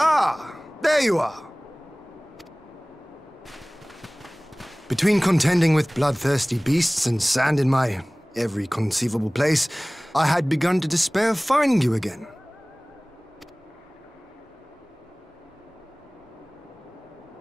Ah, there you are. Between contending with bloodthirsty beasts and sand in my every conceivable place, I had begun to despair of finding you again.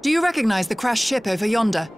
Do you recognize the crashed ship over yonder?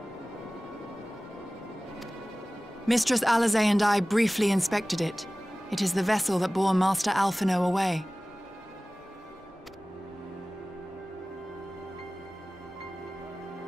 Mistress Alisaie and I briefly inspected it. It is the vessel that bore Master Alphinaud away.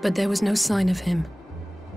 But there was no sign of him,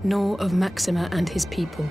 nor of Maxima and his people.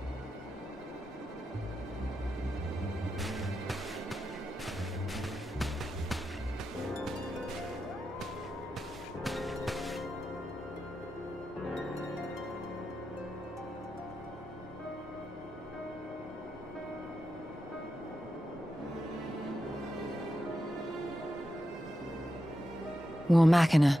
War Machina.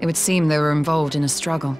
It would seem they were involved in a struggle.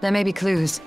There may be clues.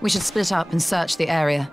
We should split up and search the area.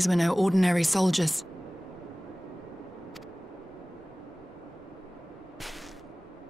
These were no ordinary soldiers.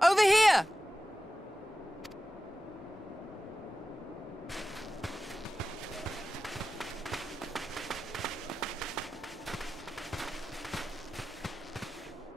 Over here!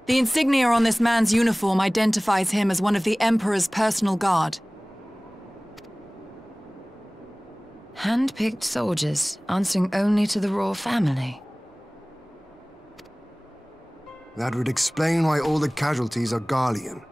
The insignia on this man's uniform identifies him as one of the Emperor's personal guard. Hand-picked soldiers, answering only to the royal family. That would explain why all the casualties are Garlean.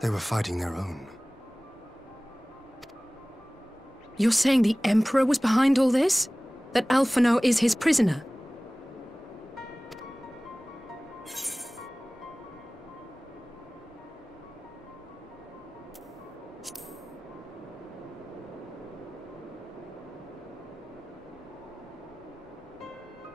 They were fighting their own. You're saying the Emperor was behind all this? That Alphinaud is his prisoner?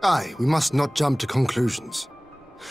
Aye, we must not jump to conclusions.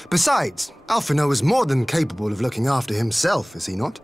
Besides, Alphinaud is more than capable of looking after himself, is he not?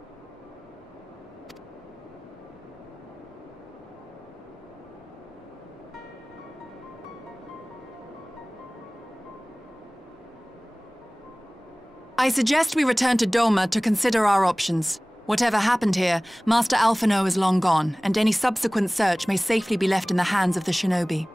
I suggest we return to Doma to consider our options. Whatever happened here, Master Alphinaud is long gone, and any subsequent search may safely be left in the hands of the shinobi.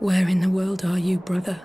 Where in the world are you, brother?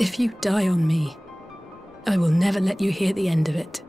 If you die on me, I will never let you hear the end of it.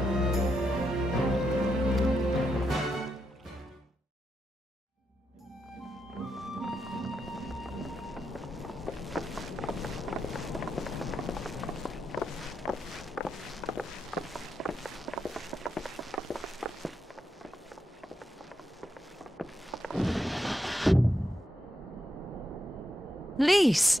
Lyse!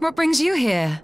What brings you here?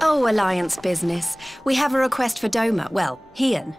Oh, Alliance business. We have a request for Doma. Well, Hien.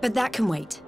But that can wait.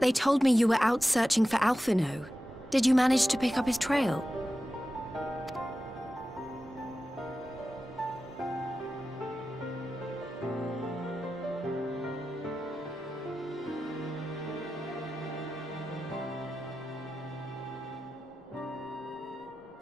They told me you were out searching for Alphinaud. Did you manage to pick up his trail?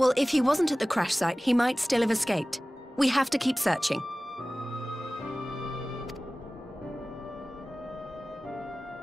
Well, if he wasn't at the crash site, he might still have escaped. We have to keep searching.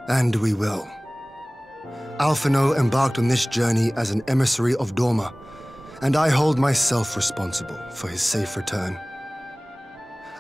And we will. Alphinaud embarked on this journey as an emissary of Doma, and I hold myself responsible for his safe return.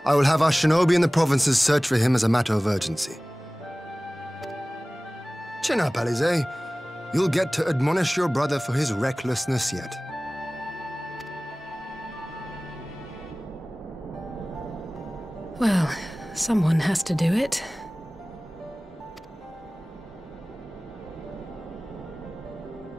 I will have our shinobi in the provinces search for him as a matter of urgency. Chin up, Alisaie. You'll get to admonish your brother for his recklessness yet. Someone has to do it.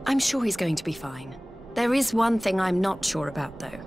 I'm sure he's going to be fine. There is one thing I'm not sure about, though.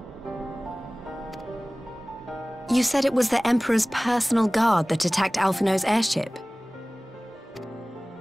You said it was the Emperor's personal guard that attacked Alphinaud's airship.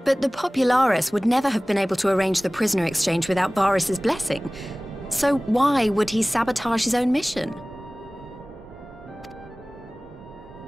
But the Populares would never have been able to arrange the prisoner exchange without Varus's blessing. So why would he sabotage his own mission?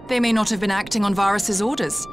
They may not have been acting on Varus's orders.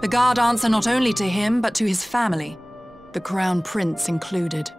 The Guard answer not only to him, but to his family, the Crown Prince included.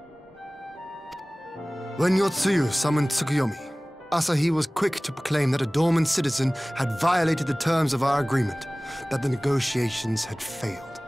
When Yotsuyu summoned Tsukuyomi, Asahi was quick to proclaim that a Doman citizen had violated the terms of our agreement, that the negotiations had failed.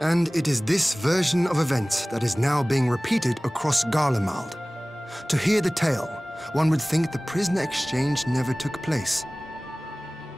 And it is this version of events that is now being repeated across Garlemald. To hear the tale, one would think the prisoner exchange never took place.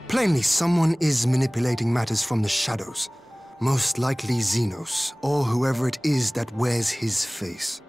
Plainly, someone is manipulating matters from the shadows. Most likely Zenos, or whoever it is that wears his face.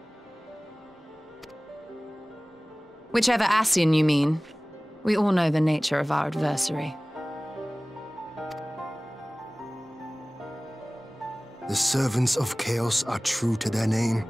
Whichever Ascian you mean. We all know the nature of our adversary. The servants of Chaos are true to their name.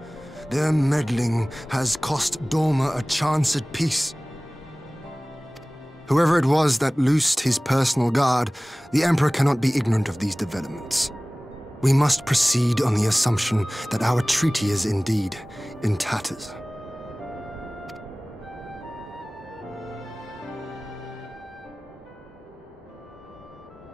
Their meddling has cost Doma a chance at peace. Whoever it was that loosed his personal guard, the Emperor cannot be ignorant of these developments. We must proceed on the assumption that our treaty is indeed in tatters.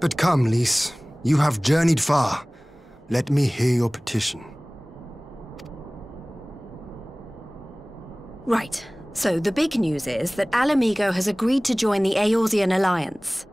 But come, Lyse. You have journeyed far. Let me hear your petition. Right. So the big news is that Ala Mhigo has agreed to join the Eorzean Alliance.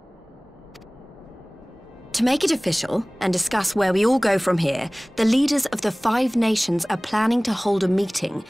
To make it official and discuss where we all go from here, the leaders of the five nations are planning to hold a meeting,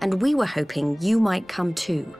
and we were hoping you might come too.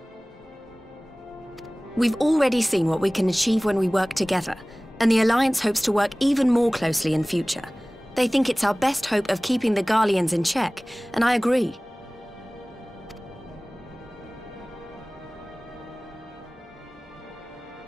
We've already seen what we can achieve when we work together, and the Alliance hopes to work even more closely in future. They think it's our best hope of keeping the Garleans in check, and I agree.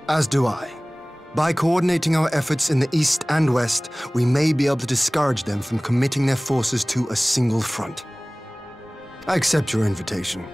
As do I. By coordinating our efforts in the east and west, we may be able to discourage them from committing their forces to a single front. I accept your invitation.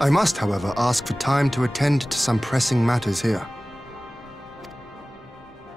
I must, however, ask for time to attend to some pressing matters here.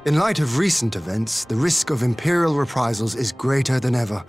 In light of recent events, the risk of Imperial reprisals is greater than ever,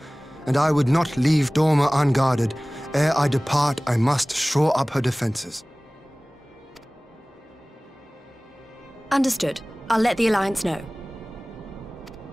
and I would not leave Doma unguarded. Ere I depart, I must shore up her defenses. Understood. I'll let the Alliance know.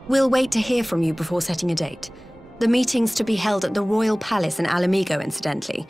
We'll wait to hear from you before setting a date. The meeting's to be held at the Royal Palace in Ala Mhigo, incidentally.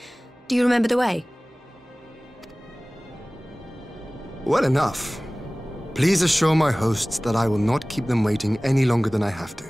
Do you remember the way? Well enough. Please assure my hosts that I will not keep them waiting any longer than I have to.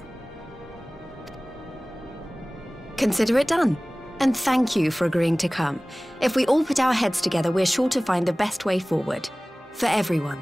Consider it done. And thank you for agreeing to come. If we all put our heads together, we're sure to find the best way forward. For everyone.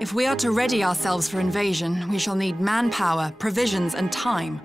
If we are to ready ourselves for invasion, we shall need manpower, provisions, and time,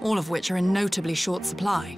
all of which are in notably short supply.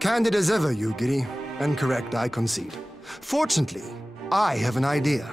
Candid as ever, Yugiri. And correct, I concede. Fortunately, I have an idea.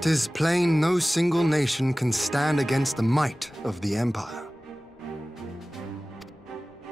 Tis plain no single nation can stand against the might of the Empire.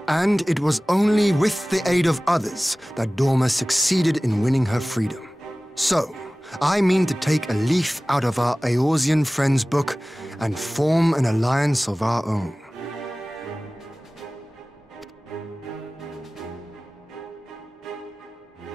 And it was only with the aid of others that Doma succeeded in winning her freedom. So, I mean to take a leaf out of our Eorzean friends book and form an alliance of our own.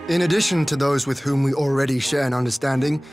In addition to those with whom we already share an understanding,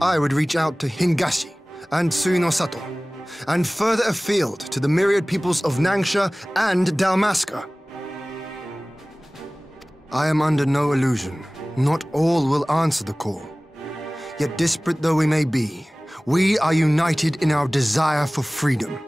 I would reach out to Hingashi and Sui-no-Sato, and further afield to the myriad peoples of Nangsha and Dalmasca. I am under no illusion. Not all will answer the call. Yet disparate though we may be, we are united in our desire for freedom.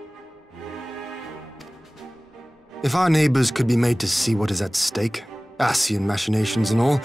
If our neighbors could be made to see what is at stake, Ascian machinations and all,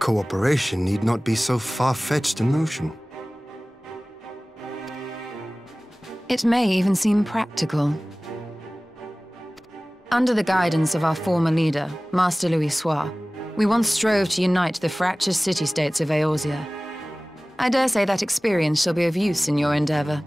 cooperation need not be so far-fetched a notion. It may even seem practical. Under the guidance of our former leader, Master Louisoix, we once strove to unite the fractious city-states of Eorzea. I dare say that experience shall be of use in your endeavor.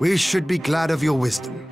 We should be glad of your wisdom.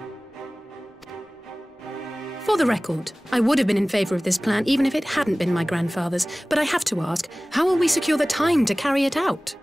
For the record, I would have been in favour of this plan even if it hadn't been my grandfather's, but I have to ask, how will we secure the time to carry it out?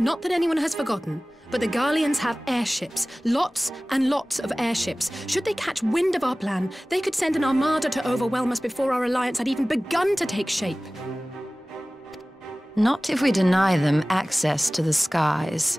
Not that anyone has forgotten, but the Garleans have airships. Lots and lots of airships. Should they catch wind of our plan, they could send an armada to overwhelm us before our alliance had even begun to take shape. Not if we deny them access to the skies.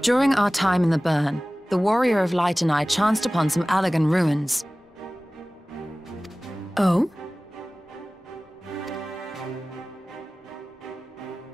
During our time in the burn, the Warrior of Light and I chanced upon some Allagan ruins.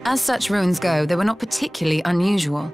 As such ruins go, they were not particularly unusual.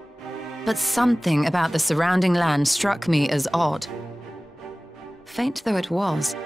But something about the surrounding land struck me as odd. Faint though it was,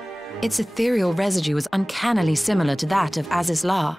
its ethereal residue was uncannily similar to that of Azys Lla.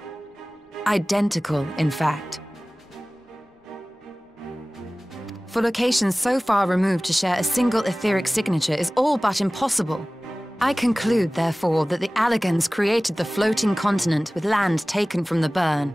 Identical, in fact. For locations so far removed to share a single etheric signature is all but impossible. I conclude, therefore, that the Allagans created the floating continent with land taken from the burn.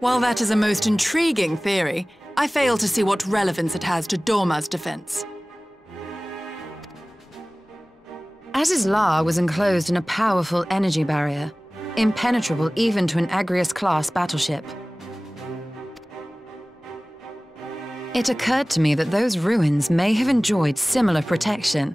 While that is a most intriguing theory, I fail to see what relevance it has to Doma's defense. Azys Lla was enclosed in a powerful energy barrier, impenetrable even to an Agrius-class battleship. It occurred to me that those ruins may have enjoyed similar protection.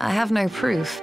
I have no proof,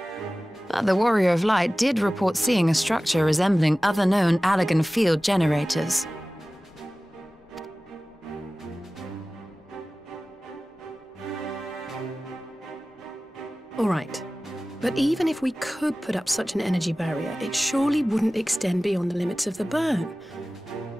but the Warrior of Light did report seeing a structure resembling other known Allagan field generators. All right. But even if we could put up such an energy barrier, it surely wouldn't extend beyond the limits of the burn.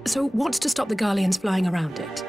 So what's to stop the Garleans flying around it?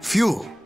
Fuel.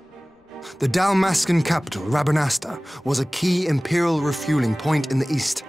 The Dalmascan capital, Rabanastre, was a key imperial refueling point in the east.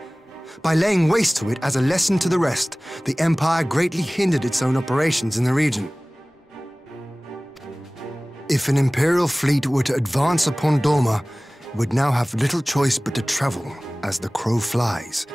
By laying waste to it as a lesson to the rest, the Empire greatly hindered its own operations in the region. If an Imperial fleet were to advance upon Doma, it would now have little choice but to travel, as the crow flies,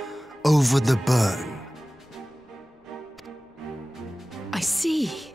over the burn. I see.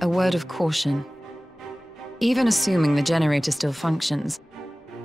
A word of caution. Even assuming the generator still functions,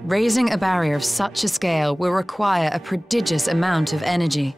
raising a barrier of such a scale will require a prodigious amount of energy.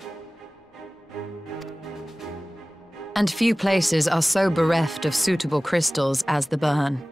And few places are so bereft of suitable crystals as the burn.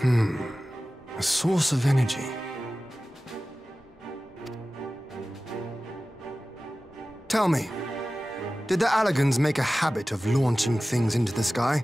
Hmm, a source of energy. Tell me, did the Allagans make a habit of launching things into the sky?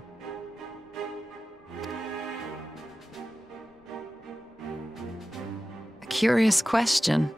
A curious question.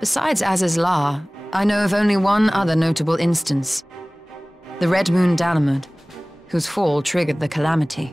Besides Azys Lla, I know of only one other notable instance. The Red Moon Dalamud, whose fall triggered the calamity.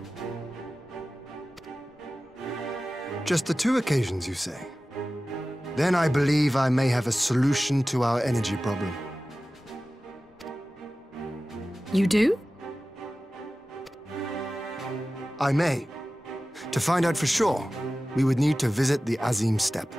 Just the two occasions, you say? Then I believe I may have a solution to our energy problem. You do? I may. To find out for sure, we would need to visit the Azim Steppe.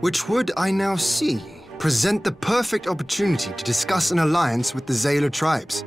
Which would, I now see, present the perfect opportunity to discuss an alliance with the Xaela tribes.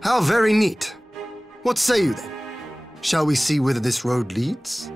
How very neat. What say you then? Shall we see whither this road leads?